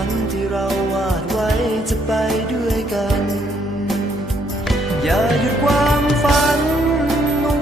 ันที่เราวาดไว้จะไปด้วยกัน อย่าหยุดความฝัน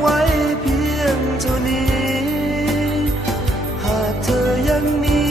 ไว้เพียงเท่านี้ หากเธอยังมี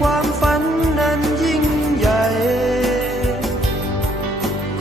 ความฝันนั้นยิ่งใหญ่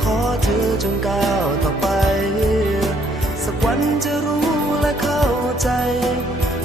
ขอเธอจงก้าวต่อไป สักวันจะรู้และเข้าใจ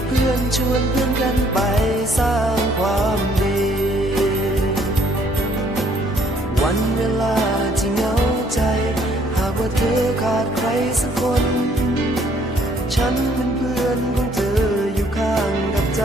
เพื่อนชวนเพื่อนกันไปสร้างความดี วันเวลาที่เหงาใจ หากว่าเธอขาดใครสักคน ฉันเป็นเพื่อนของเธออยู่ข้างกับใจ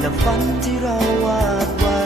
และฝันที่เราวาดไว้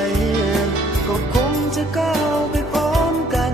ก็คงจะก้าวไปพร้อมกัน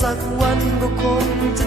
สักวันก็คงจะ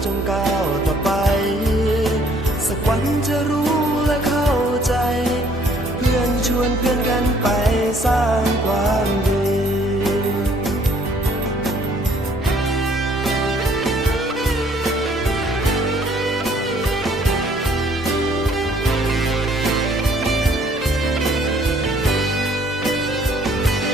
中间。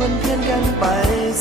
ร่วนเพียนกันไป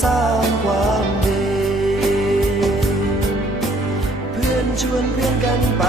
สร้างความดี เพื่อนชวนเพื่อนกันไป